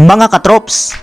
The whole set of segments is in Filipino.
Mga katrops,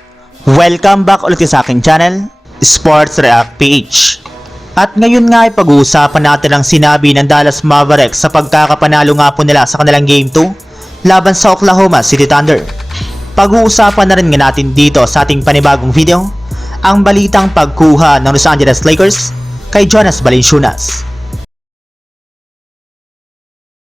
welcome back ulit sa aking channel, Sports React PH. At ngayon nga ay pag-uusapan natin ang sinabi ng Dallas Mavericks sa pagkakapanalo nga po nila sa kanilang Game 2 laban sa Oklahoma City Thunder. Pag-uusapan na rin nga natin dito sa ating panibagong video ang balitang pagkuha ng Los Angeles Lakers kay Jonas Valanciunas.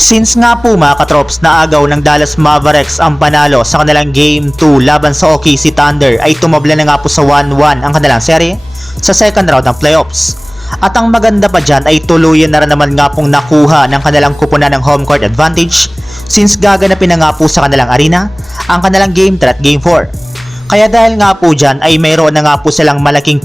Since nga po mga katrops na agaw ng Dallas Mavericks ang panalo sa kanilang Game 2 laban sa OKC Thunder ay tumabla na nga po sa 1-1 ang kanilang serye sa second round ng playoffs. At ang maganda pa dyan ay tuluyan na rin naman nga pong nakuha ng kanilang kupunan ng home court advantage since gaganapin na nga po sa kanilang arena ang kanilang Game 3 at Game 4. Kaya dahil nga po dyan ay mayroon na nga po silang malaking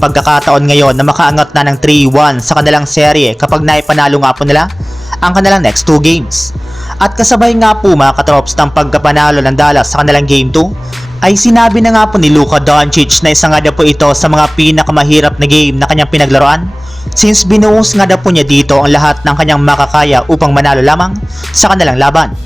pagkakataon ngayon na makaangat na ng 3-1 sa kanilang serye kapag naipanalo nga po nila ang kanilang next 2 games. At kasabay nga po mga katrops ng pagkapanalo ng Dallas sa kanilang Game 2 ay sinabi na nga po ni Luka Doncic na isa nga daw po ito sa mga pinakamahirap na game na kanyang pinaglaruan since binuhos nga daw po niya dito ang lahat ng kanyang makakaya upang manalo lamang sa kanilang laban.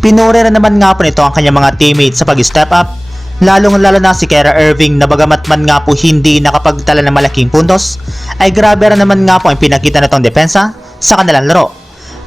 Pinuri rin naman nga po nito ang kanyang mga teammates sa pag-step up lalong lalo na si Kera Irving na bagamat man nga po hindi nakapagtala ng malaking puntos ay grabe rin naman nga po ang pinakita na depensa sa kanilang laro.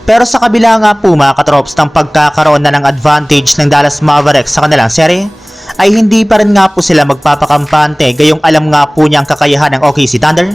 Pero sa kabila nga po mga katrops ng pagkakaroon na ng advantage ng Dallas Mavericks sa kanilang serye, ay hindi pa rin nga po sila magpapakampante gayong alam nga po niya ang kakayahan ng OKC Thunder,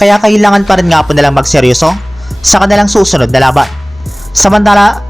kaya kailangan pa rin nga po nilang magseryoso sa kanilang susunod na laban. Samantala,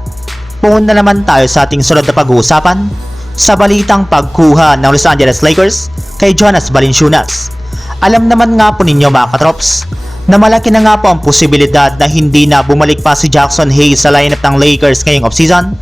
pumunta naman tayo sa ating sunod na pag-uusapan sa balitang pagkuha ng Los Angeles Lakers kay Jonas Valanciunas. Alam naman nga po ninyo mga katrops na malaki na nga po ang posibilidad na hindi na bumalik pa si Jackson Hayes sa lineup ng Lakers ngayong offseason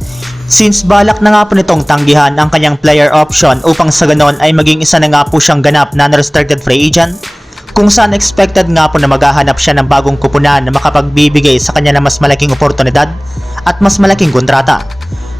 since balak na nga po nitong tanggihan ang kanyang player option upang sa ganon ay maging isa na nga po siyang ganap na unrestricted free agent kung saan expected nga po na maghahanap siya ng bagong kupunan na makapagbibigay sa kanya ng mas malaking oportunidad at mas malaking kontrata.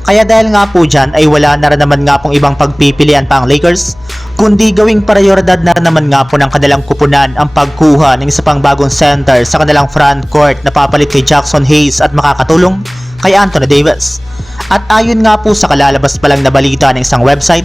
Kaya dahil nga po dyan ay wala na rin naman nga pong ibang pagpipilian pa ang Lakers, kundi gawing prioridad na rin naman nga po ng kanilang kupunan ang pagkuha ng isa pang bagong center sa kanilang front court na papalit kay Jackson Hayes at makakatulong kay Anthony Davis. At ayon nga po sa kalalabas pa lang na balita ng isang website,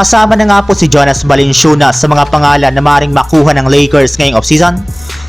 kasama na nga po si Jonas Valanciunas sa mga pangalan na maring makuha ng Lakers ngayong offseason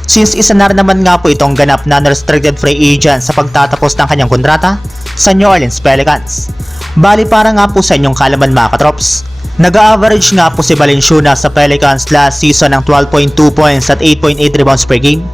since isa na rin naman nga po itong ganap na unrestricted free agent sa pagtatapos ng kanyang kontrata sa New Orleans Pelicans. Bali para nga po sa inyong kalaman mga katrops, nag-average nga po si Valanciunas sa Pelicans last season ng 12.2 points at 8.8 rebounds per game.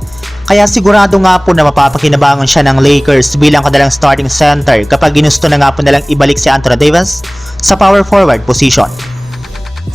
Kaya sigurado nga po na mapapakinabangan siya ng Lakers bilang kanilang starting center kapag ginusto na nga po nilang ibalik si Anthony Davis sa power forward position.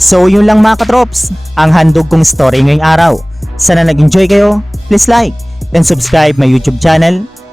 So yun lang mga katrops, ang handog kong story ngayong araw. Sana nag-enjoy kayo, please like and subscribe my YouTube channel,